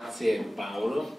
Grazie Paolo.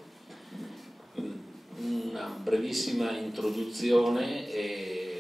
Una brevissima introduzione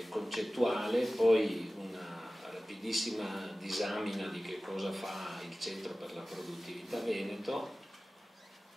concettuale, poi una rapidissima disamina di che cosa fa il Centro per la Produttività Veneto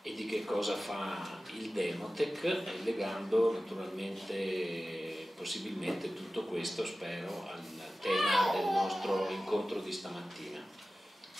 e di che cosa fa il Demotec, legando naturalmente, possibilmente tutto questo, spero, al tema del nostro incontro di stamattina.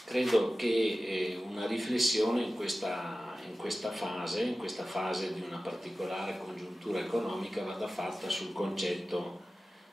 Credo che eh, una riflessione in questa, in questa fase, in questa fase di una particolare congiuntura economica, vada fatta sul concetto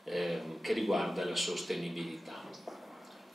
eh, che riguarda la sostenibilità.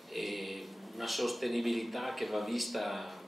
E una sostenibilità che va vista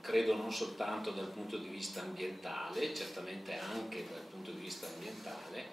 credo non soltanto dal punto di vista ambientale, certamente anche dal punto di vista ambientale,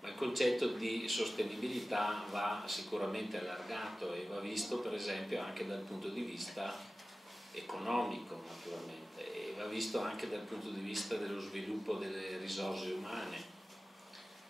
ma il concetto di sostenibilità va sicuramente allargato e va visto per esempio anche dal punto di vista economico naturalmente va visto anche dal punto di vista dello sviluppo delle risorse umane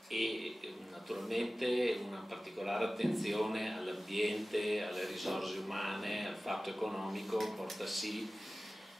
e naturalmente una particolare attenzione all'ambiente, alle risorse umane, al fatto economico porta sì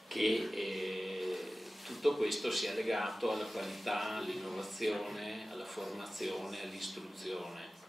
che eh, tutto questo sia legato alla qualità, all'innovazione, alla formazione, all'istruzione.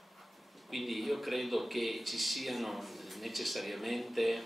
Quindi io credo che ci siano necessariamente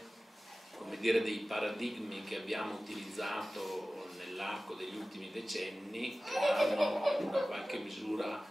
come dire, dei paradigmi che abbiamo utilizzato nell'arco degli ultimi decenni che hanno in qualche misura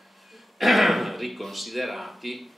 riconsiderati,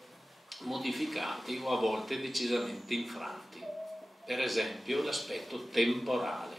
modificati o a volte decisamente infranti. Per esempio l'aspetto temporale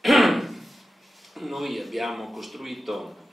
noi abbiamo costruito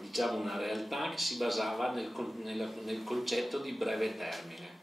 diciamo, una realtà che si basava nel, nel, nel concetto di breve termine,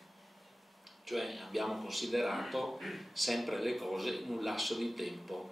cioè abbiamo considerato sempre le cose in un lasso di tempo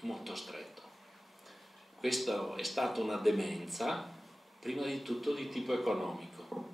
molto stretto. Questa è stata una demenza, prima di tutto di tipo economico.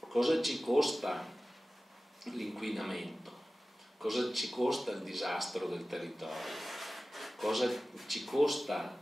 Cosa ci costa l'inquinamento? Cosa ci costa il disastro del territorio? cosa ci costa,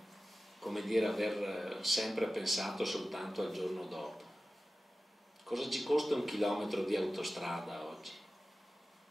come dire, aver sempre pensato soltanto al giorno dopo? Cosa ci costa un chilometro di autostrada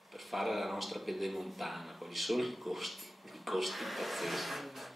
per fare la nostra pedemontana? Quali sono i costi? I costi pazzeschi.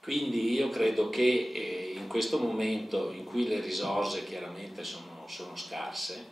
Quindi io credo che eh, in questo momento in cui le risorse chiaramente sono, sono scarse,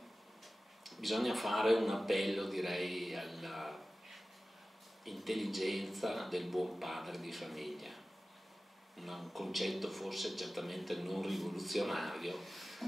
bisogna fare un appello direi alla, intelligenza del buon padre di famiglia, un concetto forse certamente non rivoluzionario,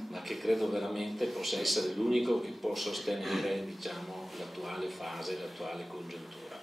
ma che credo veramente possa essere l'unico che può sostenere diciamo, l'attuale fase, l'attuale congiuntura.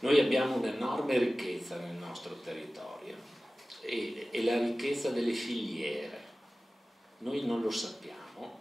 Noi abbiamo un'enorme ricchezza nel nostro territorio e, e la ricchezza delle filiere. Noi non lo sappiamo,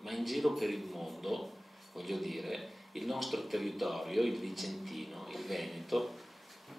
ma in giro per il mondo, voglio dire, il nostro territorio, il Vicentino, il Veneto,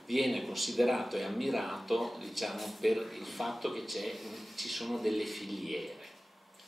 viene considerato e ammirato diciamo, per il fatto che ci sono delle filiere.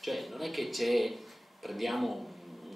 Cioè non è che c'è, prendiamo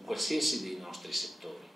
qualsiasi dei nostri settori,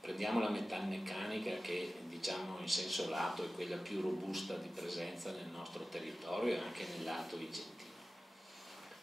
prendiamo la metalmeccanica che diciamo in senso lato è quella più robusta di presenza nel nostro territorio e anche nell'Alto Vicentino.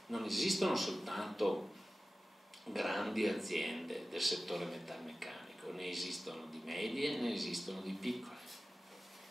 Non esistono soltanto grandi aziende del settore metalmeccanico, ne esistono di medie, ne esistono di piccole.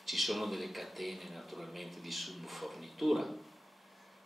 Ci sono delle catene naturalmente di subfornitura,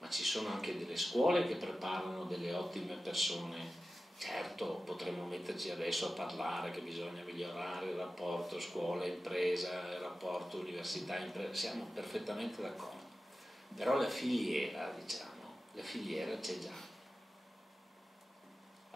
ma ci sono anche delle scuole che preparano delle ottime persone. Certo, potremmo metterci adesso a parlare che bisogna migliorare il rapporto scuola-impresa, il rapporto università-impresa, siamo perfettamente d'accordo. Però la filiera, diciamo, la filiera c'è già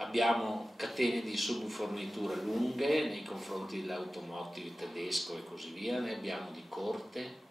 abbiamo catene di subfornitura lunghe nei confronti dell'automotive tedesco e così via, ne abbiamo di corte,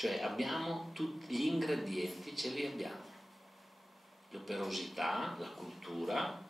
cioè abbiamo tutti gli ingredienti, ce li abbiamo. L'operosità, la cultura,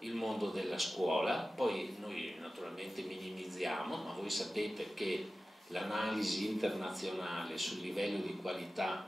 il mondo della scuola, poi noi naturalmente minimizziamo, ma voi sapete che l'analisi internazionale sul livello di qualità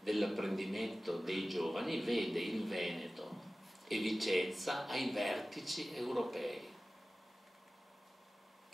dell'apprendimento dei giovani vede il Veneto e Vicenza ai vertici europei.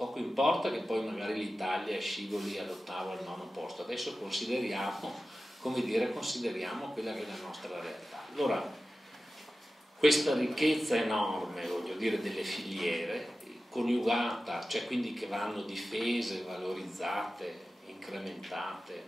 Poco importa che poi magari l'Italia scivoli all'ottavo, al nono posto, adesso consideriamo, come dire, consideriamo quella che è la nostra realtà. Allora, questa ricchezza enorme, voglio dire, delle filiere, coniugata, cioè quindi che vanno difese, valorizzate, incrementate,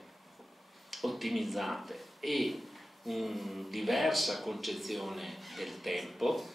ottimizzate e una diversa concezione del tempo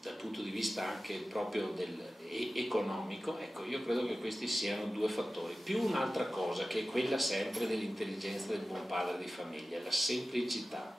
dal punto di vista anche proprio del, economico, ecco io credo che questi siano due fattori, più un'altra cosa che è quella sempre dell'intelligenza del buon padre di famiglia, la semplicità.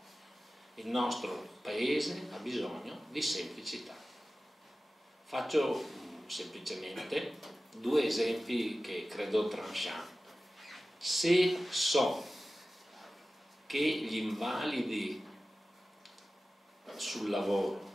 Il nostro paese ha bisogno di semplicità. Faccio mm, semplicemente due esempi che credo tranchant. Se so che gli invalidi sul lavoro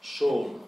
sono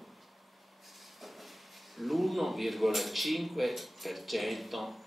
l'1,5%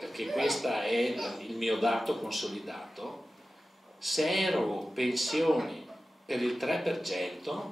perché questo è il mio dato consolidato, se erogo pensioni per il 3%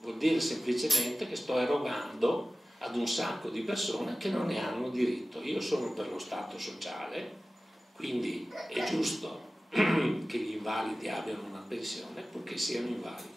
vuol dire semplicemente che sto erogando ad un sacco di persone che non ne hanno diritto. Io sono per lo Stato sociale, quindi è giusto che gli invalidi abbiano una pensione purché siano invalidi.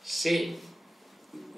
Se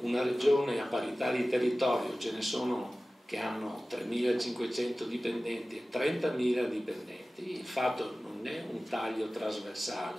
una regione a parità di territorio ce ne sono che hanno 3.500 dipendenti e 30.000 dipendenti, il fatto non è un taglio trasversale,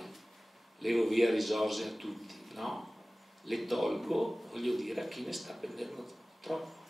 levo via risorse a tutti, no, le tolgo, voglio dire, a chi ne sta prendendo troppo.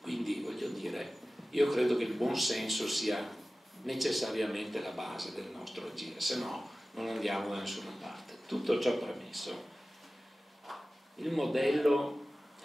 Quindi voglio dire, io credo che il buon senso sia necessariamente la base del nostro agire, se no non andiamo da nessuna parte. Tutto ciò premesso, il modello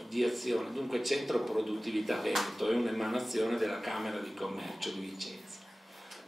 di azione, dunque Centro Produttività Veneto, è un'emanazione della Camera di Commercio di Vicenza.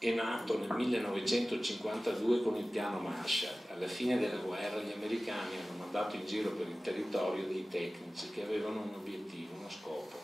È nato nel 1952 con il piano Marshall. Alla fine della guerra gli americani hanno mandato in giro per il territorio dei tecnici che avevano un obiettivo, uno scopo,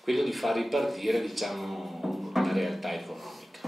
quello di far ripartire diciamo, la realtà economica.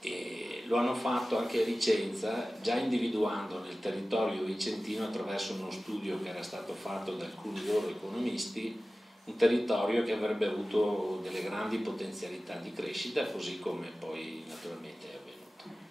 E lo hanno fatto anche a Vicenza, già individuando nel territorio vicentino attraverso uno studio che era stato fatto da alcuni loro economisti, un territorio che avrebbe avuto delle grandi potenzialità di crescita, così come poi naturalmente è avvenuto.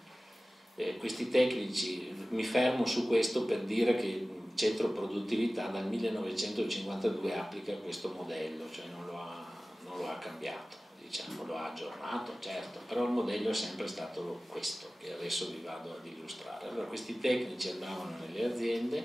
Eh, questi tecnici, mi fermo su questo per dire che il Centro Produttività dal 1952 applica questo modello, cioè non lo ha, non lo ha cambiato diciamo, lo ha aggiornato, certo, però il modello è sempre stato questo, che adesso vi vado ad illustrare. Allora, questi tecnici andavano nelle aziende,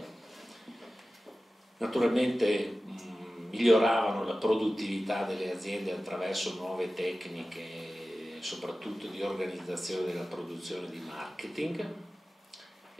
naturalmente mh, miglioravano la produttività delle aziende attraverso nuove tecniche, soprattutto di organizzazione della produzione di marketing.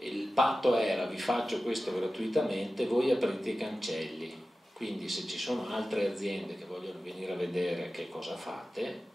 Il patto era vi faccio questo gratuitamente, voi aprite i cancelli, quindi se ci sono altre aziende che vogliono venire a vedere che cosa fate,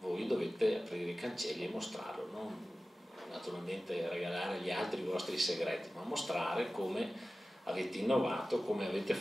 voi dovete aprire i cancelli e mostrarlo, non naturalmente regalare agli altri i vostri segreti, ma mostrare come avete innovato, come avete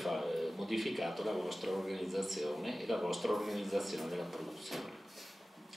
modificato la vostra organizzazione e la vostra organizzazione della produzione.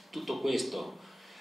Tutto questo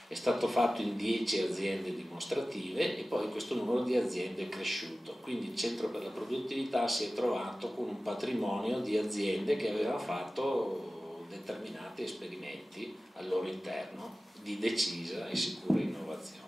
è stato fatto in 10 aziende dimostrative e poi questo numero di aziende è cresciuto. Quindi il Centro per la Produttività si è trovato con un patrimonio di aziende che avevano fatto determinati esperimenti al loro interno di decisa e sicura innovazione.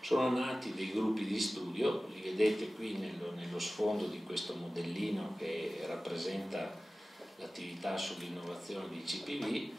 Sono nati dei gruppi di studio, li vedete qui nello, nello sfondo di questo modellino che rappresenta l'attività sull'innovazione di CPV,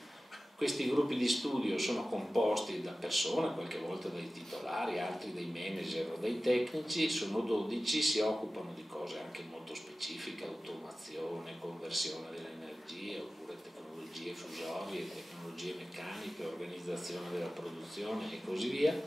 questi gruppi di studio sono composti da persone, qualche volta dai titolari, altri dei manager o dai tecnici, sono 12, si occupano di cose anche molto specifiche, automazione, conversione dell'energia, oppure tecnologie fusorie, tecnologie meccaniche, organizzazione della produzione e così via.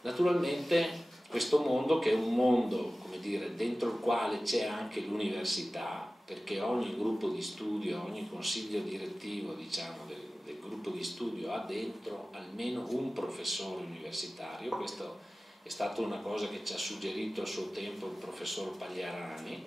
Naturalmente questo mondo che è un mondo, come dire, dentro il quale c'è anche l'università, perché ogni gruppo di studio, ogni consiglio direttivo, diciamo, del, gruppo di studio ha dentro almeno un professore universitario, questo è stata una cosa che ci ha suggerito a suo tempo il professor Pagliarani,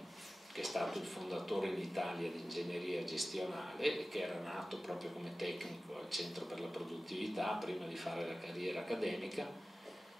che è stato il fondatore in Italia di ingegneria gestionale e che era nato proprio come tecnico al Centro per la Produttività prima di fare la carriera accademica.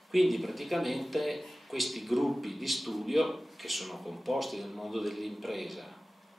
Quindi praticamente questi gruppi di studio che sono composti dal mondo dell'impresa,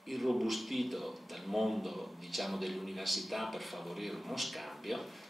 irrobustito dal mondo diciamo, dell'università per favorire uno scambio,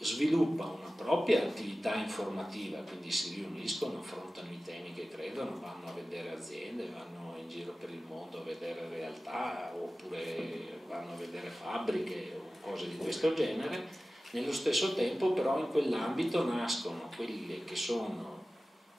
sviluppa una propria attività informativa, quindi si riuniscono, affrontano i temi che credono, vanno a vedere aziende, vanno in giro per il mondo a vedere realtà oppure vanno a vedere fabbriche o cose di questo genere. Nello stesso tempo però in quell'ambito nascono quelli che sono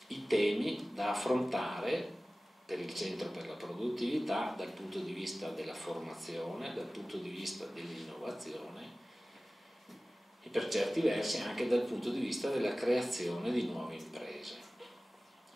i temi da affrontare per il centro per la produttività dal punto di vista della formazione, dal punto di vista dell'innovazione e per certi versi anche dal punto di vista della creazione di nuove imprese,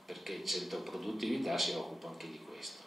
perché il centro produttività si occupa anche di questo.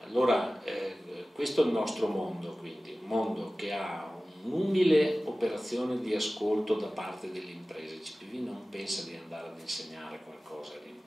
Allora, eh, questo è il nostro mondo, quindi, un mondo che ha un'umile operazione di ascolto da parte delle imprese. CPV non pensa di andare ad insegnare qualcosa alle imprese.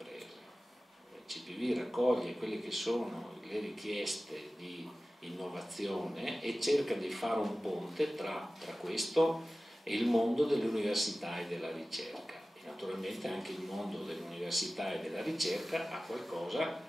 CPV raccoglie quelle che sono le richieste di innovazione e cerca di fare un ponte tra, tra questo e il mondo dell'università e della ricerca. E naturalmente anche il mondo dell'università e della ricerca ha qualcosa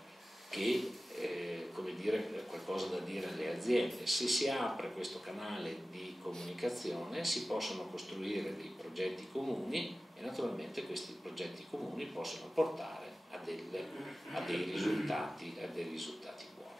che eh, dire, qualcosa da dire alle aziende. Se si apre questo canale di comunicazione si possono costruire dei progetti comuni e naturalmente questi progetti comuni possono portare a, delle, a, dei, risultati, a dei risultati buoni.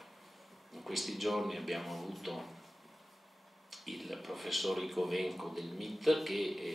In questi giorni abbiamo avuto il professor Icovenco del MIT che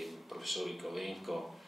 il professor Icovenco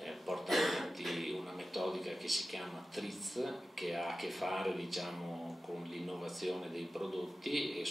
eh, porta avanti una metodica che si chiama TRIZ che ha a che fare diciamo, con l'innovazione dei prodotti e,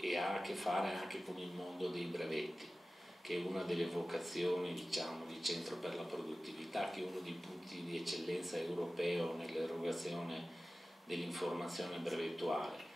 e, ha a che fare anche con il mondo dei brevetti che è una delle vocazioni diciamo, di Centro per la Produttività, che è uno dei punti di eccellenza europeo nell'erogazione dell'informazione brevettuale.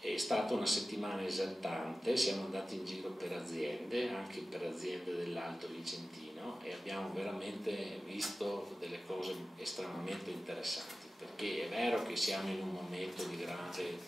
È stata una settimana esaltante, siamo andati in giro per aziende, anche per aziende dell'Alto Vicentino e abbiamo veramente visto delle cose estremamente interessanti, perché è vero che siamo in un momento di grande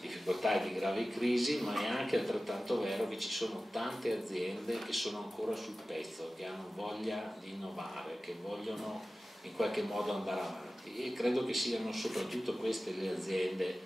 difficoltà e di grave crisi, ma è anche altrettanto vero che ci sono tante aziende che sono ancora sul pezzo, che hanno voglia di innovare, che vogliono in qualche modo andare avanti e credo che siano soprattutto queste le aziende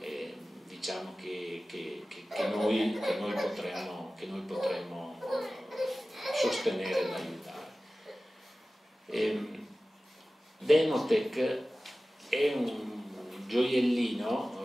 eh, diciamo che, che, che, che, noi, noi potremmo, noi potremmo sostenere ed aiutare. Ehm, Denotech è un gioiellino eh,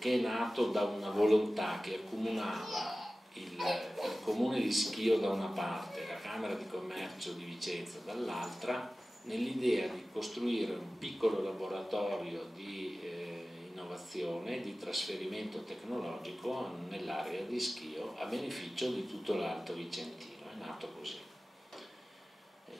che è nato da una volontà che accomunava il, il comune di Schio da una parte, la Camera di Commercio di Vicenza dall'altra, nell'idea di costruire un piccolo laboratorio di eh, innovazione di trasferimento tecnologico nell'area di Schio a beneficio di tutto l'Alto Vicentino, è nato così.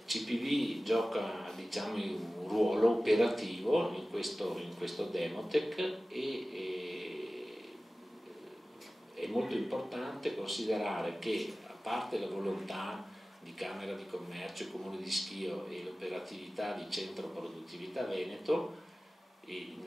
CPV gioca diciamo, un ruolo operativo in questo, in questo Demotech e, e, molto importante considerare che a parte la volontà di Camera di Commercio, Comune di Schio e l'operatività di Centro Produttività Veneto,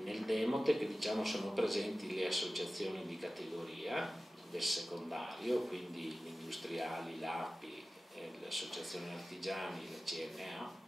nel Demotec diciamo, sono presenti le associazioni di categoria del secondario, quindi gli industriali, l'API, eh, le associazioni artigiani, la CNA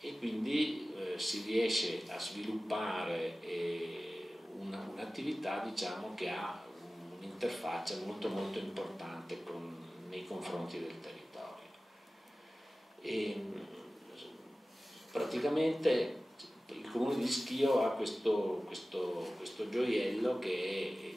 e quindi eh, si riesce a sviluppare eh, una, un'attività diciamo, che ha un'interfaccia molto molto importante con, nei confronti del territorio. E, praticamente il comune di Schio ha questo, questo, questo gioiello che è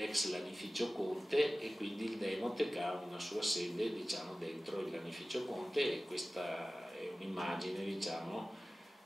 l'ex lanificio Conte e quindi il Demotec ha una sua sede diciamo, dentro il lanificio Conte e questa è un'immagine diciamo,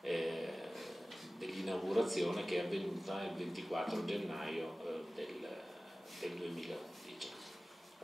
eh, dell'inaugurazione che è avvenuta il 24 gennaio eh, del, del 2011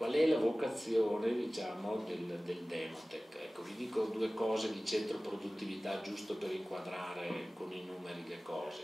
qual è la vocazione diciamo, del, del Demotec. Ecco, vi dico due cose di centro produttività giusto per inquadrare con i numeri le cose.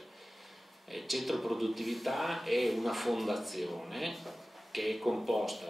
Eh, centro produttività è una fondazione che è composta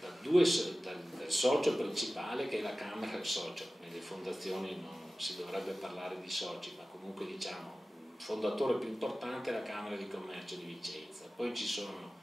da due, dal, dal socio principale che è la Camera del Socio, nelle fondazioni non si dovrebbe parlare di soci, ma comunque diciamo il fondatore più importante è la Camera di Commercio di Vicenza, poi ci sono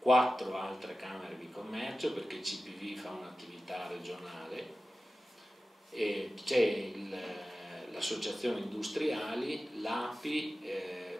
quattro altre camere di commercio perché CPV fa un'attività regionale c'è l'associazione industriali, l'API, eh,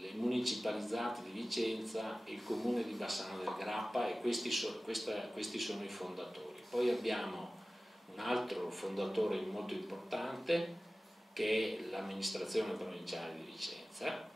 le municipalizzate di Vicenza, il comune di Bassano del Grappa e questi, so, questa, questi sono i fondatori. Poi abbiamo un altro fondatore molto importante che è l'amministrazione provinciale di Vicenza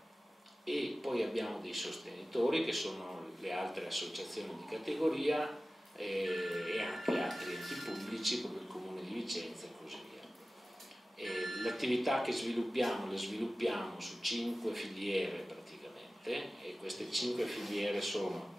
poi abbiamo dei sostenitori che sono le altre associazioni di categoria eh, e anche altri enti pubblici come il comune di Vicenza e così via. l'attività che sviluppiamo le sviluppiamo su cinque filiere praticamente e queste cinque filiere sono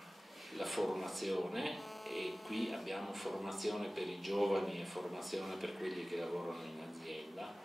la formazione, e qui abbiamo formazione per i giovani e formazione per quelli che lavorano in azienda.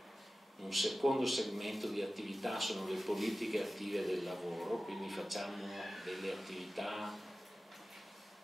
Un secondo segmento di attività sono le politiche attive del lavoro, quindi facciamo delle attività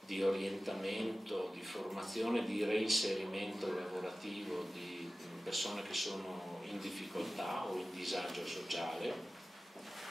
di orientamento, di formazione, di reinserimento lavorativo di persone che sono in difficoltà o in disagio sociale.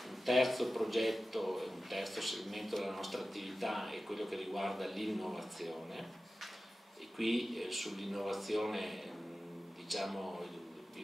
Un terzo progetto e un terzo segmento della nostra attività è quello che riguarda l'innovazione. E qui eh, sull'innovazione diciamo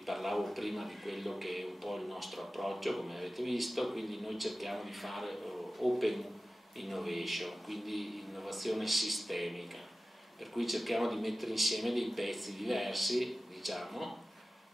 parlavo prima di quello che è un po' il nostro approccio come avete visto, quindi noi cerchiamo di fare eh, open innovation, quindi innovazione sistemica, per cui cerchiamo di mettere insieme dei pezzi diversi, diciamo,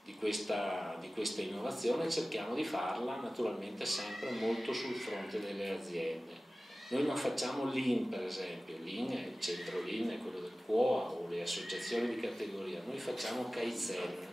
di questa, di questa innovazione cerchiamo di farla naturalmente sempre molto sul fronte delle aziende. Noi non facciamo l'IN per esempio, l'IN è il centro LIN, è quello del QOA o le associazioni di categoria, noi facciamo Kaizen,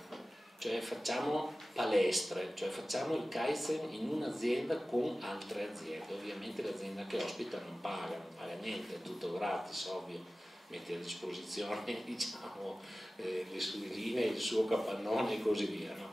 cioè facciamo palestre, cioè facciamo il Kaizen in un'azienda con altre aziende, ovviamente l'azienda che ospita non paga, non paga niente, è tutto gratis, ovvio mette a disposizione diciamo, eh, le sue linee, il suo capannone e così via. No?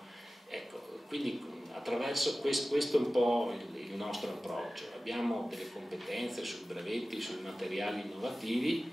Ecco, quindi attraverso questo, questo è un po' il, il, nostro approccio. Abbiamo delle competenze sui brevetti, sui materiali innovativi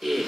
e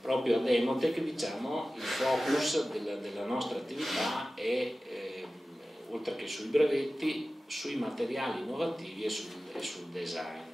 proprio a Demotech diciamo, il focus della, della nostra attività è, eh, oltre che sui brevetti, sui materiali innovativi e sul, e sul design.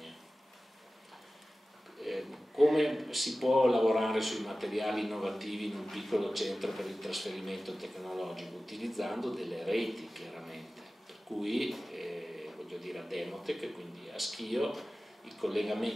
Eh, come si può lavorare sui materiali innovativi in un piccolo centro per il trasferimento tecnologico? Utilizzando delle reti chiaramente, per cui eh, voglio dire a Demotech, quindi a Schio,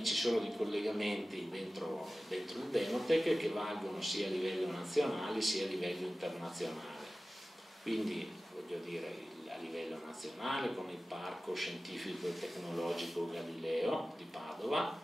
ci sono dei collegamenti dentro, dentro il Demotech che valgono sia a livello nazionale sia a livello internazionale. Quindi voglio dire a livello nazionale con il Parco Scientifico e Tecnologico Galileo di Padova,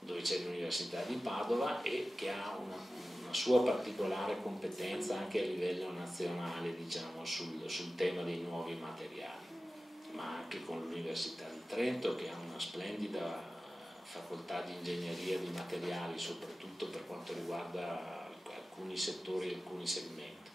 dove c'è l'Università di Padova e che ha una, una, sua particolare competenza anche a livello nazionale diciamo, sul, sul tema dei nuovi materiali, ma anche con l'Università di Trento che ha una splendida facoltà di ingegneria di materiali, soprattutto per quanto riguarda alcuni settori e alcuni segmenti.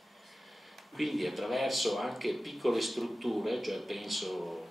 Quindi attraverso anche piccole strutture, cioè penso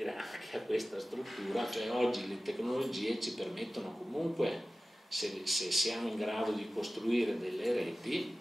dire anche a questa struttura, cioè oggi le tecnologie ci permettono comunque, se, se siamo in grado di costruire delle reti,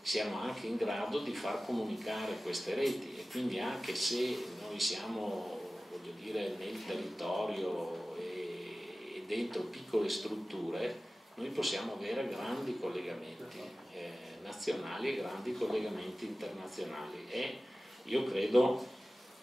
siamo anche in grado di far comunicare queste reti e quindi anche se noi siamo voglio dire, nel territorio e, dentro piccole strutture, noi possiamo avere grandi collegamenti eh, nazionali e grandi collegamenti internazionali e io credo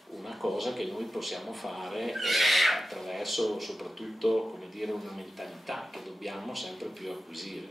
una cosa che noi possiamo fare eh, attraverso soprattutto dire, una mentalità che dobbiamo sempre più acquisire.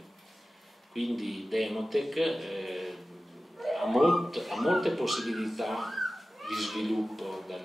Quindi Demotech eh, ha, molt, ha, molte possibilità di sviluppo dal,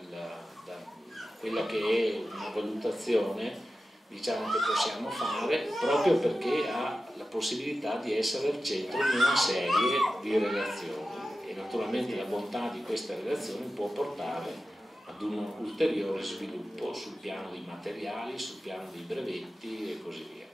da quella che è una valutazione diciamo, che possiamo fare proprio perché ha la possibilità di essere al centro di una serie di relazioni e naturalmente la bontà di queste relazioni può portare ad un ulteriore sviluppo sul piano dei materiali, sul piano dei brevetti e così via.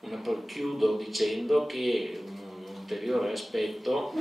Una, chiudo dicendo che un ulteriore aspetto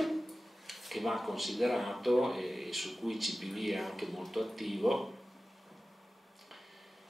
che va considerato e su cui CPV è anche molto attivo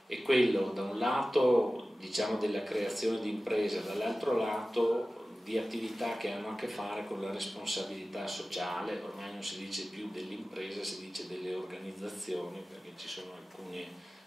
è quello da un lato diciamo, della creazione di imprese, dall'altro lato di attività che hanno a che fare con la responsabilità sociale, ormai non si dice più dell'impresa, si dice delle organizzazioni perché ci sono alcune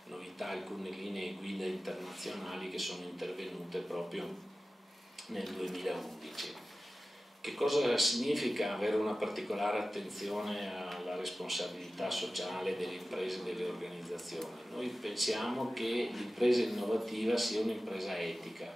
novità, alcune linee guida internazionali che sono intervenute proprio nel 2011 che cosa significa avere una particolare attenzione alla responsabilità sociale delle imprese e delle organizzazioni? Noi pensiamo che l'impresa innovativa sia un'impresa etica,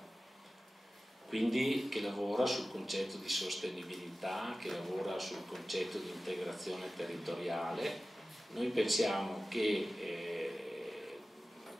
quindi che lavora sul concetto di sostenibilità, che lavora sul concetto di integrazione territoriale. Noi pensiamo che eh,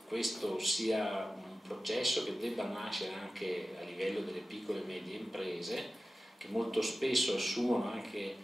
questo sia un processo che debba nascere anche a livello delle piccole e medie imprese, che molto spesso assumono anche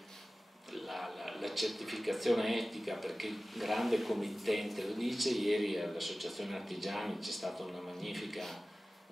la, la, la, certificazione etica perché il grande committente lo dice, ieri all'Associazione Artigiani c'è stato un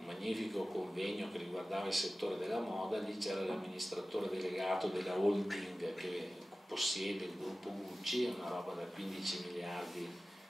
magnifico convegno che riguardava il settore della moda, lì c'era l'amministratore delegato della holding che possiede il gruppo Gucci, una roba da 15 miliardi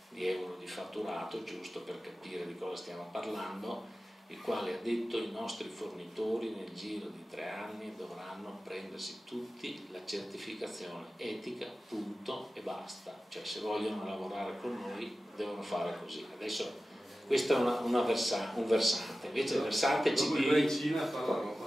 di euro di fatturato, giusto per capire di cosa stiamo parlando, il quale ha detto i nostri fornitori nel giro di tre anni dovranno prendersi tutti la certificazione etica, punto e basta. Cioè se vogliono lavorare con noi devono fare così. Adesso questo è una, una versa, un versante, invece il versante CB... Dopo in Cina fa la roba.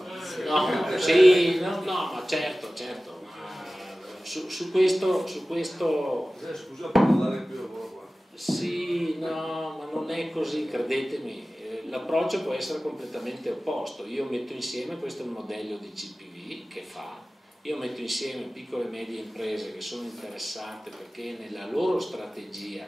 No, sì, no, no, ma certo, certo. Ma su, su, questo, su questo... Eh, scusa per andare più a qua. Sì, no, ma non è così, credetemi l'approccio può essere completamente opposto. Io metto insieme, questo è il modello di CPV che fa, io metto insieme piccole e medie imprese che sono interessate perché nella loro strategia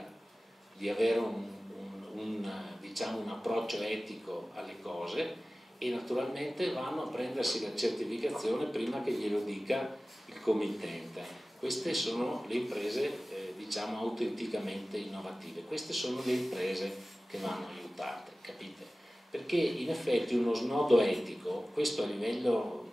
di avere un, un, un, diciamo, un approccio etico alle cose e naturalmente vanno a prendersi la certificazione prima che glielo dica il committente. Queste sono le imprese eh, diciamo autenticamente innovative, queste sono le imprese che vanno aiutate, capite? Perché in effetti uno snodo etico, questo a livello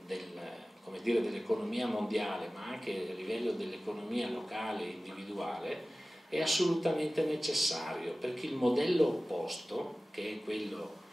dell'economia mondiale, ma anche a livello dell'economia locale e individuale, è assolutamente necessario, perché il modello opposto, che è quello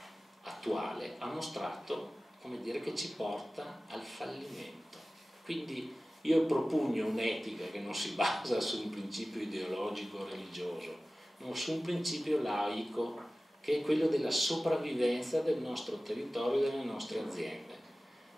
attuale, ha mostrato come dire, che ci porta al fallimento. Quindi io propugno un'etica che non si basa su un principio ideologico o religioso, su un principio laico che è quello della sopravvivenza del nostro territorio e delle nostre aziende.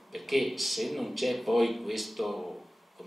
Perché se non c'è poi questo,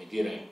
dire,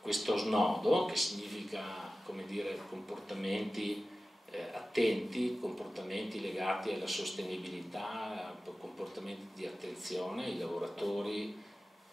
questo snodo, che significa dire, comportamenti eh, attenti, comportamenti legati alla sostenibilità, comportamenti di attenzione ai lavoratori,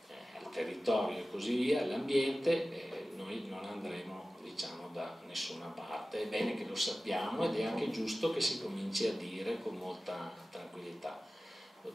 eh, al territorio e così via, all'ambiente, eh, noi non andremo diciamo, da nessuna parte. È bene che lo sappiamo ed è anche giusto che si cominci a dire con molta tranquillità.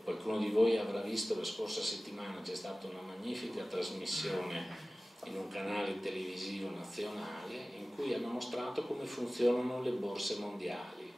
Qualcuno di voi avrà visto la scorsa settimana c'è stata una magnifica trasmissione in un canale televisivo nazionale in cui hanno mostrato come funzionano le borse mondiali.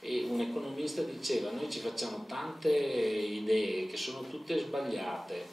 E un economista diceva: Noi ci facciamo tante idee che sono tutte sbagliate,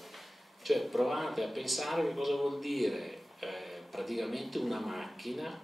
cioè provate a pensare che cosa vuol dire praticamente una macchina,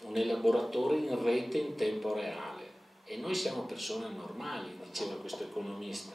un elaboratore in rete in tempo reale e noi siamo persone normali, diceva questo economista.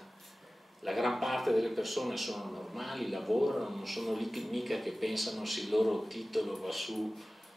La gran parte delle persone sono normali, lavorano, non sono lì mica che pensano se il loro titolo va su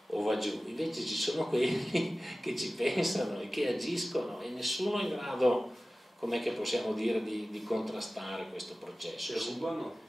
o va giù. Invece ci sono quelli che ci pensano e che agiscono e nessuno è in grado, com'è che possiamo dire, di, di contrastare questo processo. Se,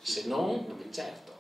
se non, certo,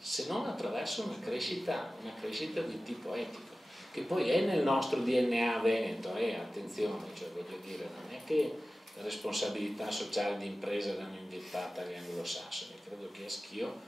se non attraverso una crescita, una crescita di tipo etico, che poi è nel nostro DNA veneto, eh, attenzione, cioè voglio dire, non è che la responsabilità sociale di impresa l'hanno inventata gli anglosassoni, credo che a Schio,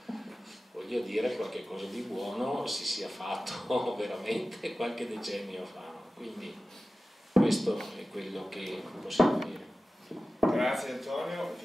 voglio dire, qualche cosa di buono si sia fatto veramente qualche decennio fa, quindi questo è quello che possiamo dire. Grazie Antonio,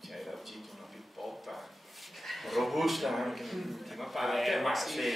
ci hai raggiunto una pippotta robusta anche parte, eh, ma sì, sì,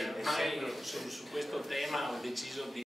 su, su questo tema ho deciso di